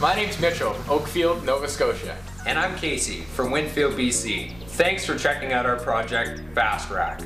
My name's Mitchell, Oakfield, Nova Scotia. And I'm Casey from Winfield, BC. Thanks for checking out our project, Fast Rack.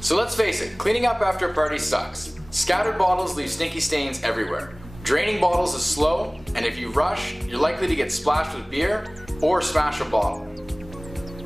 So let's face it, cleaning up after a party sucks. Scattered bottles leave stinky stains everywhere. Draining bottles is slow, and if you rush, you're likely to get splashed with beer or smash a bottle.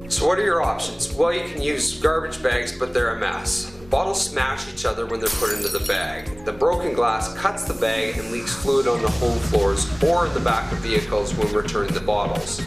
So what are your options? Well, you can use garbage bags, but they're a mess. Bottles smash each other when they're put into the bag. The broken glass cuts the bag and leaks fluid on the home floors or in the back of vehicles when returning the bottles.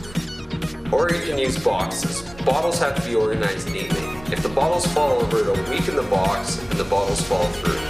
Or you can use boxes. Bottles have to be organized neatly. If the bottles fall over, it'll weaken the box and the bottles fall through.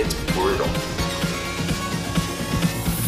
It's brutal.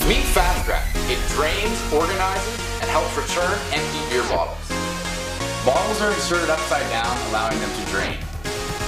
Meet Fast Rack. It drains, organizes, and helps return empty beer bottles. Bottles are inserted upside down, allowing them to drain.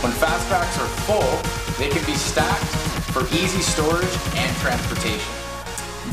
When Fast Racks are full, they can be stacked for easy storage and transportation.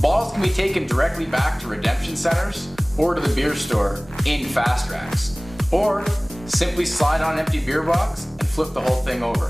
Bottles can be taken directly back to redemption centers or to the beer store in Fast Racks. Or simply slide on empty beer box and flip the whole thing over.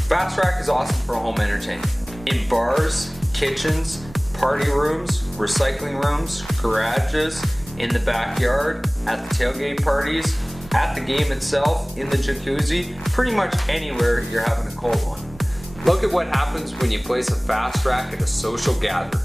Fast Rack is awesome for home entertainment. In bars, kitchens, party rooms, recycling rooms, garages, in the backyard, at the tailgate parties, at the game itself, in the jacuzzi, pretty much anywhere you're having a cold one. Look at what happens when you place a fast rack at a social gathering.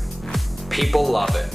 People love it.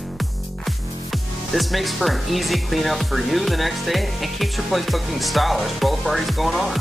This makes for an easy cleanup for you the next day and keeps your place looking stylish while the party's going on.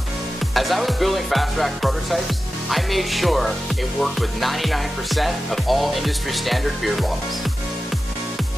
As I was building Fast Rack prototypes, I made sure it worked with 99% of all industry standard beer bottles.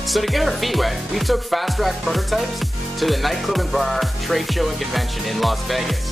So to get our feet wet, we took Fast Rack prototypes to the nightclub and bar trade show and convention in Las Vegas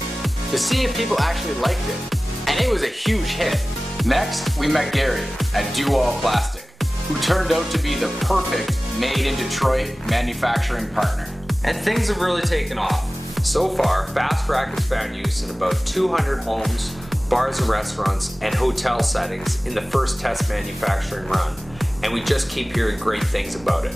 to see if people actually liked it. And it was a huge hit. Next, we met Gary at Duwall Plastic, who turned out to be the perfect made in Detroit manufacturing partner. And things have really taken off. So far, Fast Rack has found use in about 200 homes, bars and restaurants, and hotel settings in the first test manufacturing run. And we just keep hearing great things about it.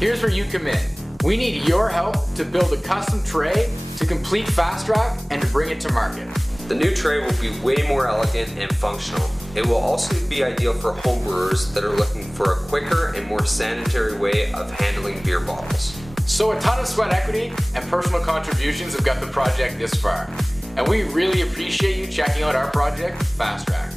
Here's where you come in. We need your help to build a custom tray to complete Fast Rack and to bring it to market. The new tray will be way more elegant and functional. It will also be ideal for homebrewers that are looking for a quicker and more sanitary way of handling beer bottles. So a ton of sweat equity and personal contributions have got the project this far. And we really appreciate you checking out our project, Fast Rack.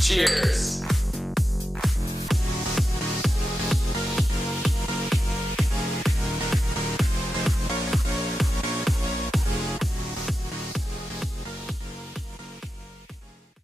Cheers!